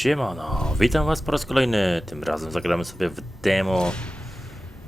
Siemano, witam was po raz kolejny. Tym razem zagramy sobie w demo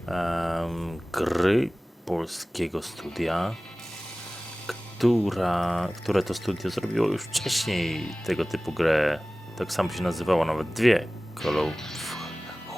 em, gry polskiego studia, która, które to studio zrobiło już wcześniej tego typu grę. Tak samo się nazywało, nawet dwie. Of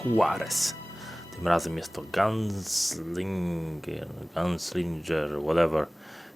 Juarez. Tym razem jest to Gunslinger, Gunslinger, whatever.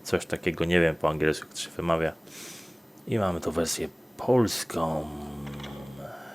Coś takiego, nie wiem po angielsku jak to się wymawia. I mamy tu wersję polską.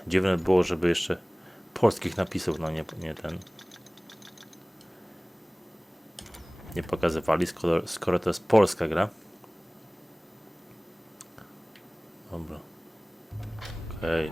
Dziwne było, żeby jeszcze polskich napisów, no nie, nie ten. Nie pokazywali, skoro, skoro to jest polska gra. Dobra. Okej.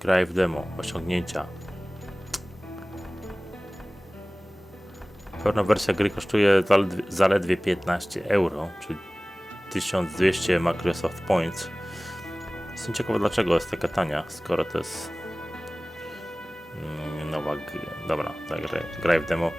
Graj w demo. Osiągnięcia. Pełna wersja gry kosztuje zaledwie 15 euro, czyli 1200 Microsoft Points. Jestem ciekawy dlaczego jest taka tania, skoro to jest mm, nowa Dobra, tak, graj, w demo.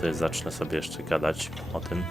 To jest, zacznę sobie jeszcze gadać o tym.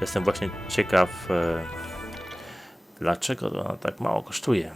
Jestem właśnie ciekaw e, dlaczego ona tak mało kosztuje.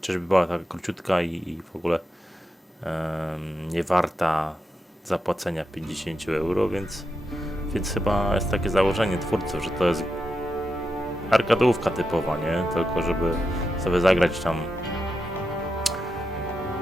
Czyżby była taka króciutka i, i w ogóle em, nie warta zapłacenia 50 euro, więc, więc chyba jest takie założenie twórców, że to jest arkadówka typowa, nie? Tylko żeby sobie zagrać tam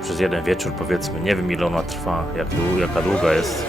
przez jeden wieczór powiedzmy. Nie wiem ile ona trwa, jak dłu- jaka długa jest,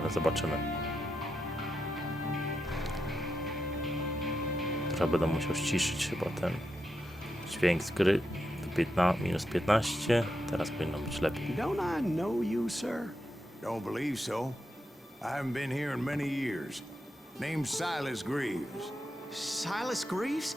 ale zobaczymy. Trochę będę musiał ściszyć chyba ten dźwięk z gry. Do 15, minus 15, teraz powinno być lepiej. Don't I know you, sir? Don't believe so. I haven't been here in many years. Name's Silas Greaves. Silas Greaves?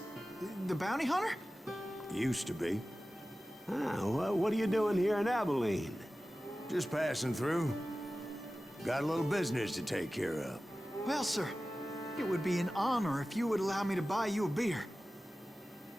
The bounty hunter? Used to be. Ah, well, what are you doing here in Abilene? Just passing through. Got a little business to take care of. Well, sir, it would be an honor if you would allow me to buy you a beer.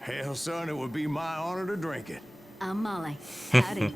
Hell, son, it would be my honor to drink it. I'm Molly. Howdy.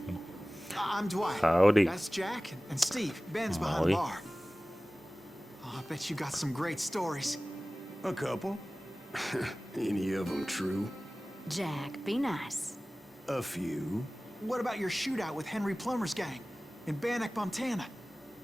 I- I'm Dwight. Howdy. That's Jack and- and Steve. Ben's behind the bar. Oh, I bet you got some great stories. A couple. Any of them true? Jack, be nice. A few. What about your shootout with Henry Plummer's gang in Bannock, Montana?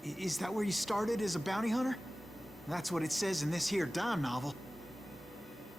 I- Is that where you started as a bounty hunter? That's what it says in this here dime novel.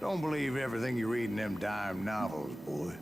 Don't believe everything you read in them dime novels, boy.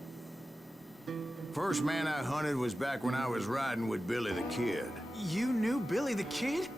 First man I hunted was back when I was riding with Billy the Kid. You knew Billy the Kid?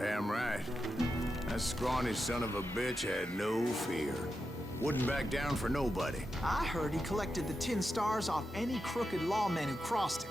Damn right. That scrawny son of a bitch had no fear. Wouldn't back down for nobody. I heard he collected the tin stars off any crooked lawmen who crossed him.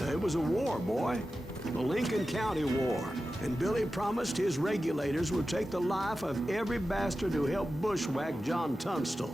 Uh, It was a war, boy. The Lincoln County War. And Billy promised his regulators would take the life of every bastard who helped bushwhack John Tunstall.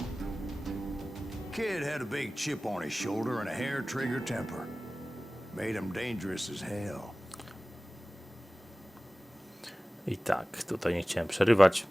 Kid had a big chip on his shoulder and a hair trigger temper. Made him dangerous as hell. I tak, tutaj nie chciałem przerywać.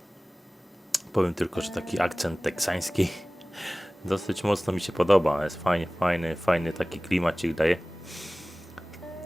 Powiem tylko, że taki akcent teksański dosyć mocno mi się podoba. Jest fajny, fajny, fajny taki klimacik daje.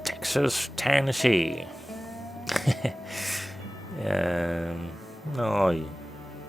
Texas, Tennessee. No i,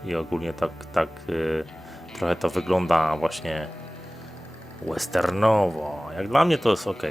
i ogólnie tak, tak y, trochę to wygląda właśnie westernowo. Jak dla mnie to jest ok.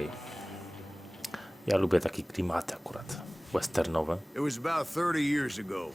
Ja lubię takie klimaty akurat westernowe. It was about 30 years ago.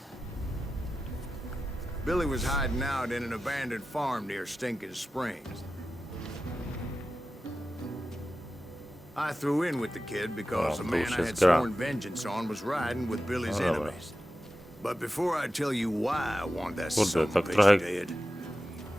Billy was hiding out in an abandoned farm near Stinking Springs. I threw in with the kid because Oh, the man I had sworn vengeance on was riding with Billy's dobra. enemies. But before I tell you why I want that Kurde, son of a tak trochę dead,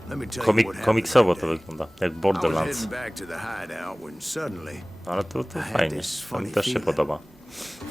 let me tell you Komik, komiksowo to wygląda, jak Borderlands. back to the hideout when suddenly, Ale to, to I had fajnie, this funny też się feeling. podoba.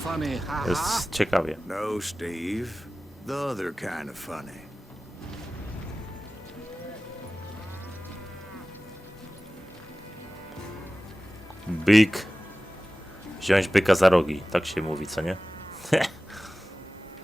Funny, ha Jest ciekawie. no, Steve, the other kind of funny. Byk. Wziąć byka za rogi, tak się mówi, co nie?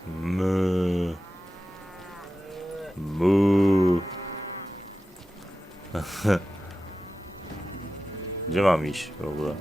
Mu. Mu. Gdzie mam iść w ogóle?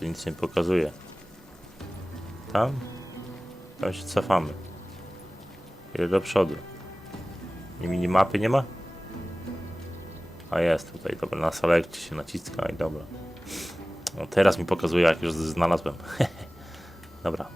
To nic nie pokazuje. Tam? Tam się cofamy. Ile do przodu? Nie minimapy nie ma? A jest tutaj, dobra, na selekcie się naciska i dobra. No teraz mi pokazuje, jak już znalazłem. dobra.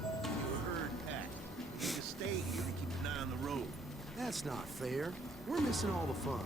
That's not fair. We're missing all the fun.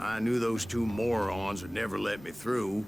I knew those two morons would never let me through.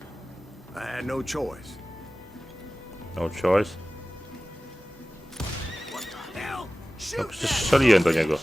I had no choice. No choice. No przecież strzeliłem do niego.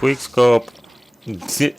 Quickscope. Gdzie?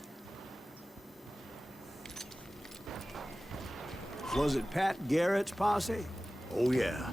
Was it Pat Garrett's posse? Oh, yeah.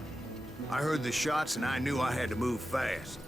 I heard the shots and I knew I had to move fast.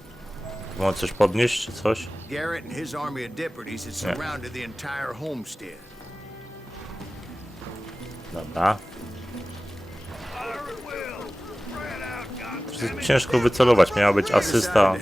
Mam coś podnieść czy coś? Garrett and his army of deputies had surrounded the entire homestead. Dobra. Ciężko wycelować, miała być asysta,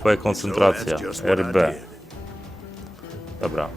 twoja koncentracja, RB. Dobra.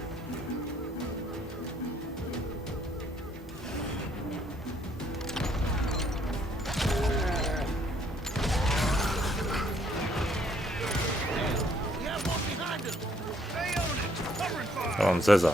Ja Zeza.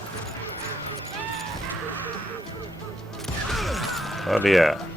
Oh yeah.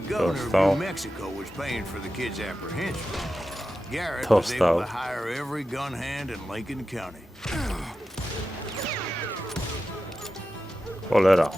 The governor of. New Mexico was paying for the kid's apprehension, Garrett was able to hire every gun hand in Lincoln County. Cholera.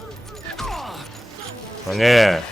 No nie.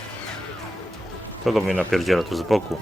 Kogo mnie napierdziela tu z boku?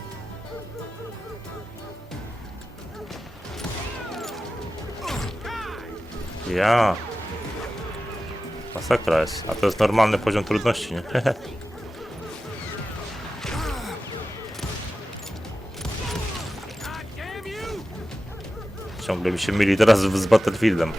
Ja. Masakra jest. A to jest normalny poziom trudności, nie? Ciągle mi się myli teraz z Battlefieldem.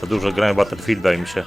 Za dużo grałem Battlefielda i mi się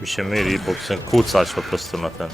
mi się myli, bo chcę kucać po prostu na ten.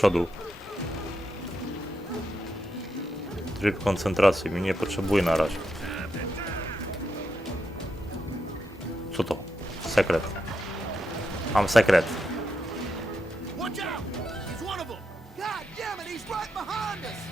Przodu. Tryb koncentracji mi nie potrzebuje na razie. Co to? Sekret. Mam sekret.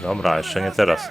Dobra, jeszcze nie teraz.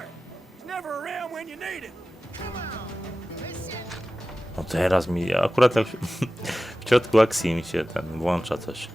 No teraz mi, akurat jak w środku akcji mi się ten włącza coś.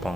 Pum.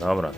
Dobra.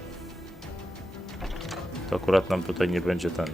To akurat nam tutaj nie będzie ten.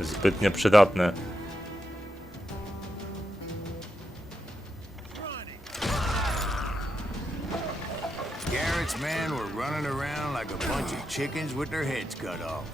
Zbytnio przydatne. Chickens with their heads cut off.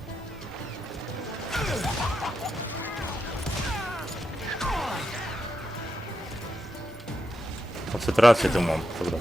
Mam, dobra.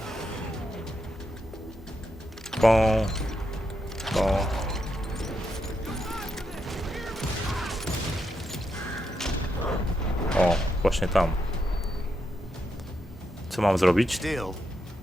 Pą. Pą. O, właśnie tam. Co mam zrobić? Still,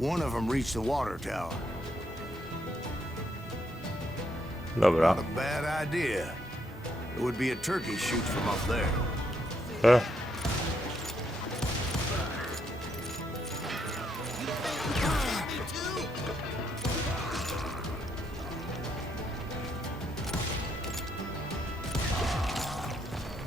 one of them reached the water tower. Dobra. A bad idea. It would be a turkey shoot from up there. E.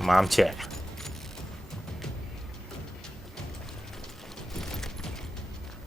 Mam cię.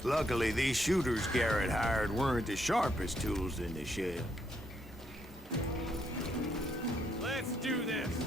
Luckily, these shooters Garrett hired weren't the sharpest tools in the shed.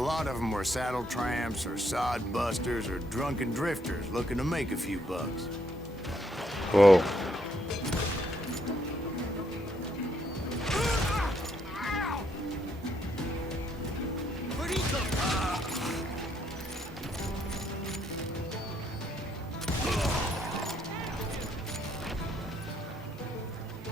A lot of them were saddle tramps or sod busters or drunken drifters looking to make a few bucks. Wow.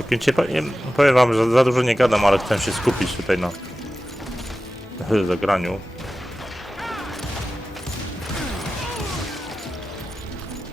Całkiem powiem wam, że za dużo nie gadam, ale chcę się skupić tutaj na zagraniu.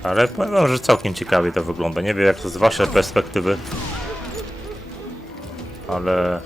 Ale powiem wam, że całkiem ciekawie to wygląda. Nie wiem jak to z waszej perspektywy. Ale...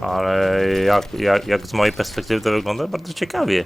Ale jak, jak, jak z mojej perspektywy to wygląda? Bardzo ciekawie.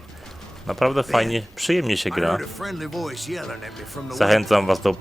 Naprawdę fajnie, przyjemnie się gra. the Zachęcam was do,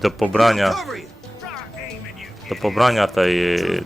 do pobrania do pobrania tej,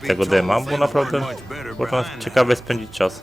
tego dema, bo naprawdę można ciekawie spędzić czas.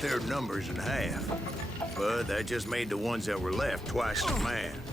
Their numbers in half, but that just made the ones that were left twice as mad.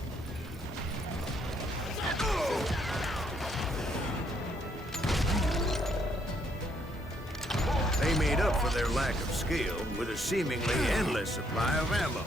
They made up for their lack of skill with a seemingly endless supply of ammo.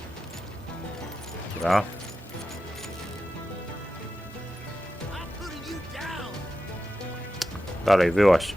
Dobra. Dalej, wyłaź.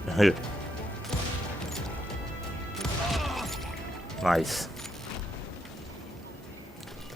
Nice.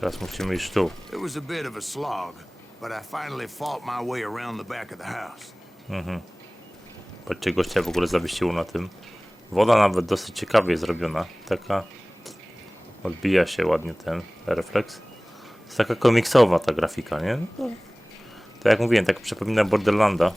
Teraz musimy iść tu. It was a bit of a slog, but I finally fought my way around the back of the house. Patrzcie, gościa w ogóle zawiesiło na tym. Woda nawet dosyć ciekawie zrobiona. Taka... Odbija się ładnie ten refleks. Jest taka komiksowa ta grafika, nie? No, to- tak jak mówiłem, tak przypomina Borderlanda.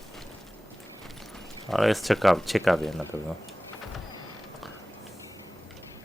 Ale jest ciekawie na pewno.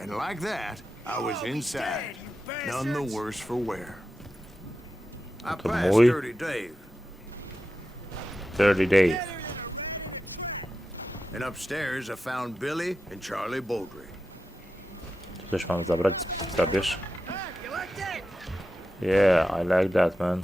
And like that, I was inside, none the worse for wear. I to passed mój. Dirty Dave, 30 days. and upstairs I found Billy and Charlie Baldry. Tu też mam zabrać, zabierz. Yeah, I like that, man.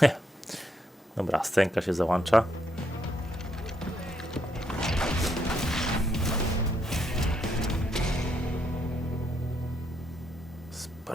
Dobra, scenka się załącza.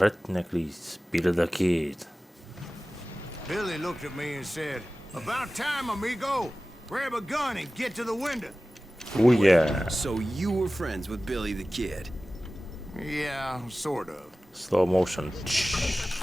Sprytny klis, spill the kid. Billy looked at me and said, About time, amigo! Grab a gun and get to the window. Oh yeah, So you were friends with Billy the Kid? Yeah, sort of. slow motion.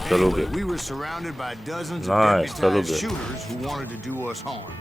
To lubię. We were surrounded by dozens Nice, of to deputized lubię. shooters who wanted to do us harm.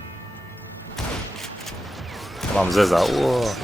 Mam zeza. Ło. Oh.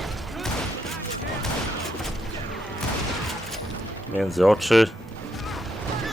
Między oczy.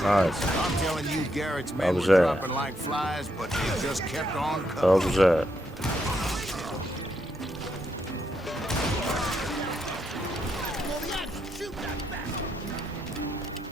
Nice. Dobrze. Dobrze.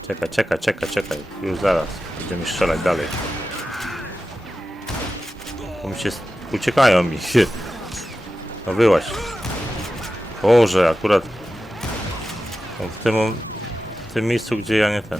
Czekaj, czekaj, czekaj, czekaj. Już zaraz. Będziemy strzelać dalej. Bo mi się... Uciekają mi. No wyłaś. Boże, akurat... No, W tym, w tym miejscu, gdzie ja nie ten...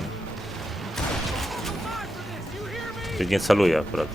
Gdzie nie celuję akurat.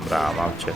Dobra, mam cię.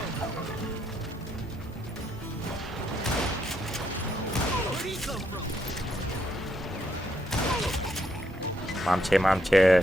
Mam cię, mam cię.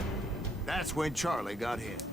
That's when Charlie got hit.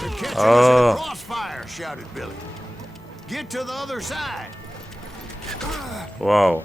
They're catching Oh. us in crossfire, shouted Billy. Get to the other side. Wow.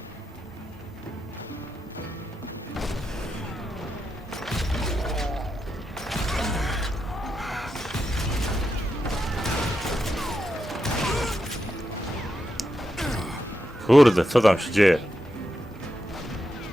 Kurde, co tam się dzieje?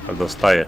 Ale dostaję.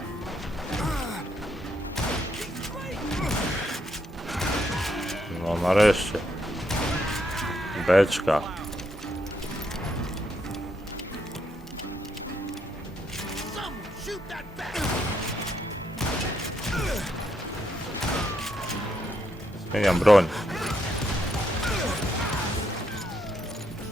No nareszcie. Beczka. Zmieniam broń.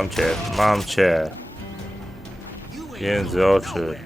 Mam cię, mam cię. Między oczy.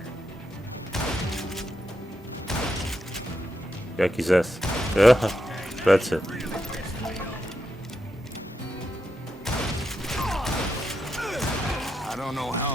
Jaki zes. Ech, Plecy.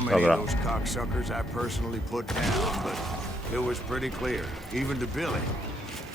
Dobra. cocksuckers I personally put down, but it was pretty clear, even to Billy,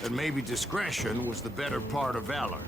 that maybe discretion was the better part of valor.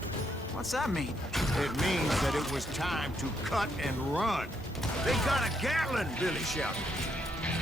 What's that mean? It means that it was time to cut and run. They got a Gatlin, Billy shouted.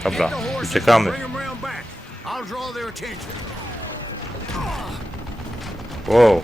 Dobra, Get the horses uciekamy. bring 'em round back. I'll draw their attention. Wow.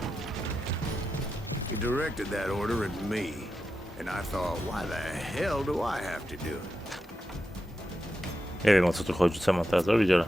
He directed that order at me, and I thought, why the hell do I have to do it? Nie wiem o co tu chodzi, co mam teraz robić, ale...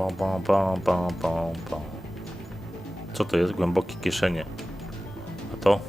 Pam, pam, pam, pam, pam, pam. Co to jest? Głębokie kieszenie. A to?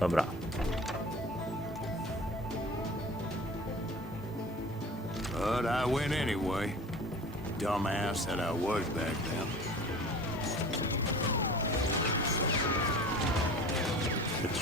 Dobra. But I went anyway. Dumbass that I was back then.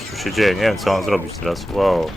Co się dzieje? Nie wiem co mam zrobić teraz. Wow.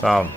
Tam.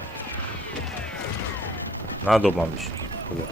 Na dół mam iść. Dobra.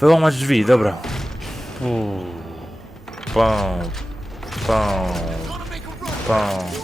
Wyłamać drzwi, dobra. Uuu. Pam. Pam. Pam.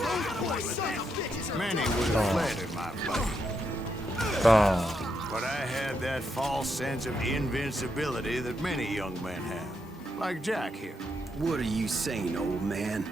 Place. Pam. But I had that false sense of invincibility that many young men have. Like Jack here. What are you saying, old man?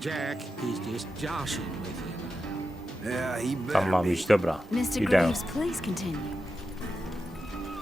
Jack, he's just joshing with you. Yeah, he Tam better mam be. iść, dobra. Mr. Idę. Graves, please continue.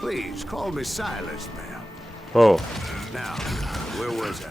Please, call me Silas, ma'am. O, Now, where was I?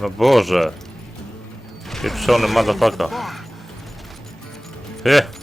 no Boże. Pieprzony motherfucker. Eh.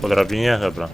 Po drabinie? Dobra.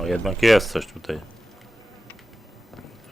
O, jednak jest coś tutaj.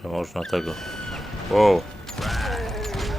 Że można tego. Wow.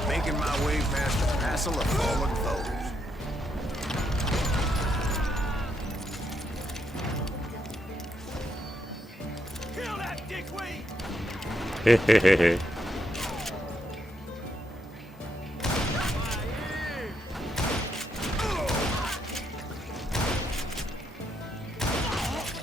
Making my way past a passel of fallen foes.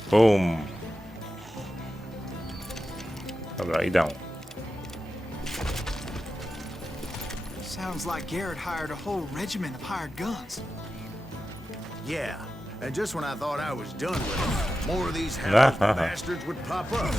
Boom. Dobra, idę. Sounds like Garrett hired a whole regiment of hired guns. Yeah, and just when I thought I was done with them, more of these house bastards would pop up.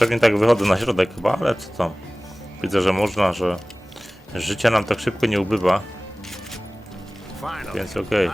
Pewnie tak wychodzę na środek chyba, ale co tam. Widzę, że można, że życia nam tak szybko nie ubywa. Więc okej.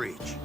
Reach.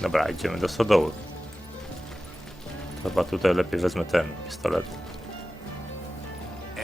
Dobra, idziemy do stodoły. Chyba tutaj lepiej wezmę ten pistolet.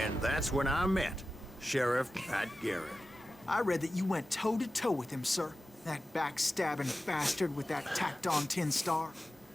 And that's when I met Sheriff Pat Garrett. I read that you went toe to toe with him, sir. That backstabbing bastard with that tacked on tin star.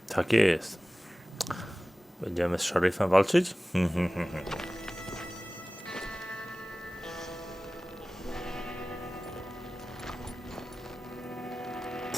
Tak jest. Będziemy z szeryfem walczyć?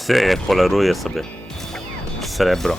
Ty, jak poleruję sobie srebro.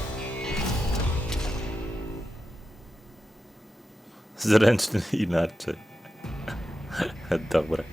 Zręczny inaczej. Dobre.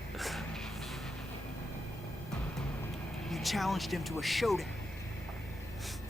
You challenged him to a showdown.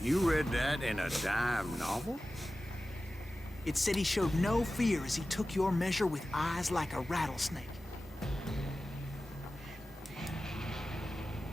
You read that in a dime novel? It said he showed no fear as he took your measure with eyes like a rattlesnake.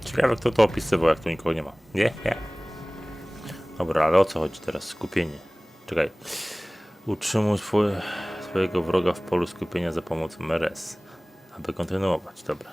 Ciekawe kto to opisywał, jak tu nikogo nie ma. Nie? Nie. Dobra, ale o co chodzi teraz? Skupienie. Czekaj. Utrzymuj swój, swojego wroga w polu skupienia za pomocą RS. Aby kontynuować, dobra.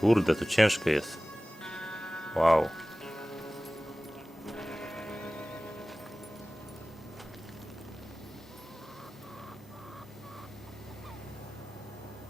Kurde, to ciężko jest. Wow.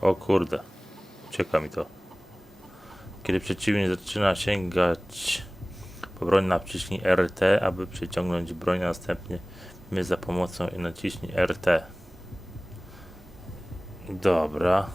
O kurde. Ucieka mi to. Kiedy przeciwnik zaczyna sięgać po broń, naciśnij RT, aby przyciągnąć broń, a następnie my za pomocą i naciśnij RT. Dobra.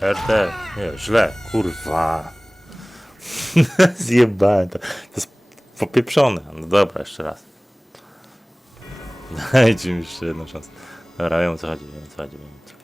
RT. Nie, źle. Kurwa. Zjebałem to. To jest popieprzone. No dobra, jeszcze raz. Dajcie mi jeszcze jedną szansę. Dobra, wiem co chodzi, wiem co chodzi, wiem co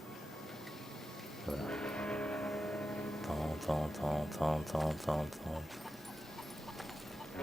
Dobra. Tą, tą, tą, tą, tą, tą, tą.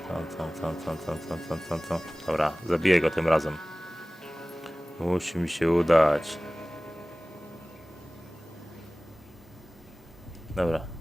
Tą, tą, tą, tą, tą, tą, tą, tą, tą. Dobra, zabiję go tym razem. Musi mi się udać. Dobra.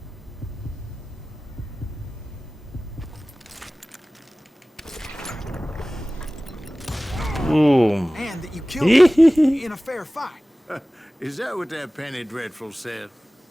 Boom. And that you killed him in a fair fight. Is that what that Penny Dreadful said?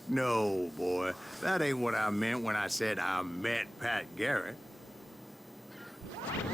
No, boy. That ain't what I meant when I said I met Pat Garrett.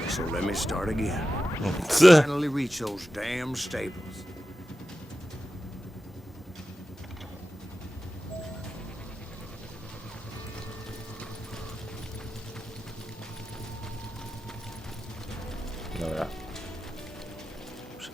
So let me start again. Finally reach those damn stables.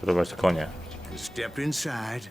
Przeprowadź konie. Stepped inside,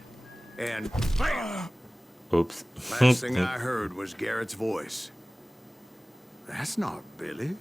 and Ups. last thing I heard was Garrett's voice. That's not Billy.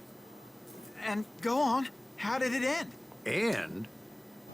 And go on. How did it end? And,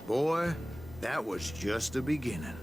boy, that was just the beginning.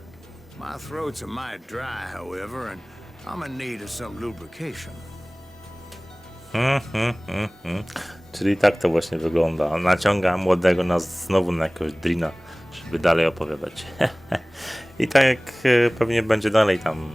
My throat's a mite dry, however, and I'm in need of some lubrication. Czyli tak to właśnie wygląda. Naciąga młodego nas znowu na jakiegoś drina, żeby dalej opowiadać. I tak jak e, pewnie będzie dalej tam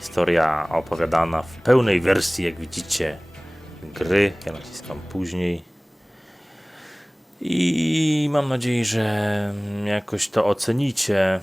historia opowiadana w pełnej wersji, jak widzicie, gry. Ja naciskam później. I mam nadzieję, że jakoś to ocenicie,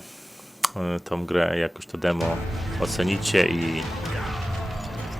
e, tą grę, jakoś to demo ocenicie i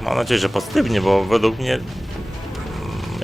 mam nadzieję, że pozytywnie, bo według mnie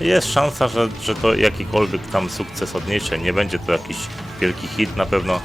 jest szansa, że, że to jakikolwiek tam sukces odniesie. Nie będzie to jakiś wielki hit na pewno.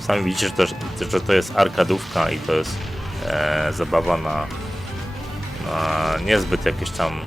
Sami widzicie, że to, że to jest arkadówka i to jest e, zabawa na, na niezbyt jakieś tam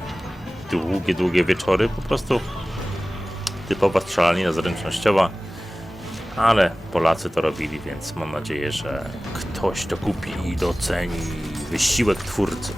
długie, długie wieczory. Po prostu typowa strzelanina zręcznościowa. Ale Polacy to robili, więc mam nadzieję, że ktoś to kupi i doceni wysiłek twórców.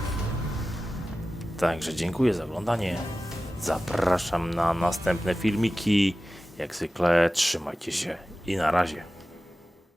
Także dziękuję za oglądanie. Zapraszam na następne filmiki. Jak zwykle trzymajcie się i na razie.